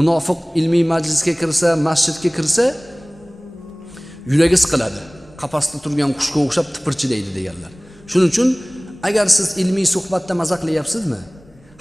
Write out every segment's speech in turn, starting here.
munofiq ilmiy majlisga kirsa masjidga kirsa yuragi siqiladi. Qafasda turgan qushga o'xshab tipirchilaydi deganlar. Shuning uchun agar siz ilmiy suhbatda maza qilyapsizmi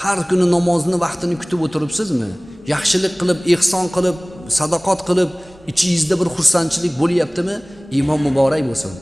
har kuni namozni vaqtini kutib o'tiribsizmi yaxshilik qilib ehson qilib sadoqat qilib ichingizda bir xursandchilik bo'lyaptimi iymon muborak bo'lsin.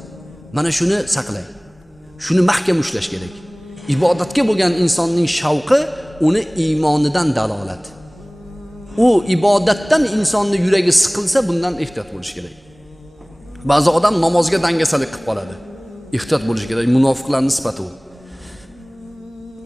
Mana shuni saqlang. Shuni mahkam ushlash kerak. Ibodatga bo'lgan insonning shavqi uni iymonidan dalolat. U ibodatdan insonni yuragi siqilsa bundan ehtiyot bo'lish kerak. Ba'zi odam namozga dangasalik qilib qoladi. Ehtiyot bo'lish kerak munofiqlarni sifati u.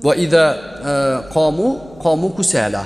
Va ida e, qomu qomu kusala.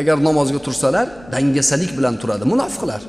Agar namozga tursalar dangasalik bilan turadi munofiqlar.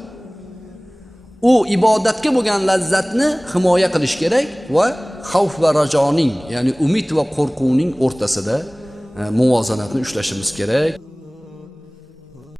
U ibodatga bo'lgan lazzatni himoya qilish kerak va xavf va rajoning ya'ni umid va qo'rquvning o'rtasida e, muvozanatni ushlashimiz kerak.